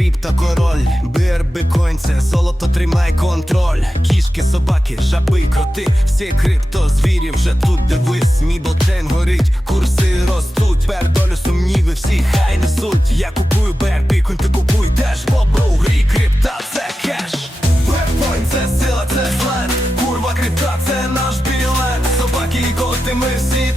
крипто король Бірбікоін це золото тримай контроль. Кішки, собаки, жаби, коти Всі крипто звірі вже тут дивись Мій блокчейн горить, курси ростуть Пердолю сумніви всі хай несуть. Я купую Бірбікоін, ти купуй теж Бобро у грі? Крипта це кеш. Бірбікоін це сила, це след Курва крипта це наш білет. Собаки і коти, ми всі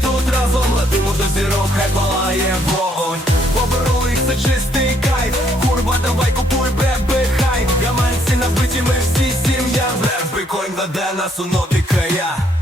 тут разом Летимо до зірок, хай палає вогонь. Поберу це чистий кайф. Курва, давай купуй бебе хай. Гаманці набиті, ми всі сім'я. Бірбікоін веде нас у нові края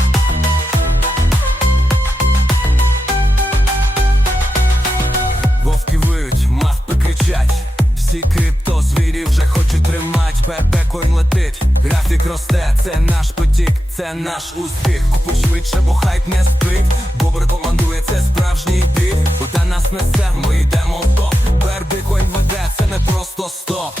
тримать Бебекоін летить, графік росте, це наш потік, це наш успіх. Купуй швидше, бо хайп не спить Бобр командує, це справжній бій. Куди нас несе, ми йдемо в топ. Бербікоін веде, це не просто стоп.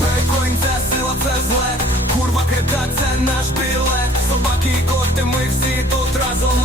Бербікоін це сила, це зле. Курва крипта, це наш білет. Собаки і коти, ми всі тут разом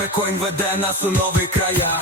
сім'я Бебекоін веде нас у нові края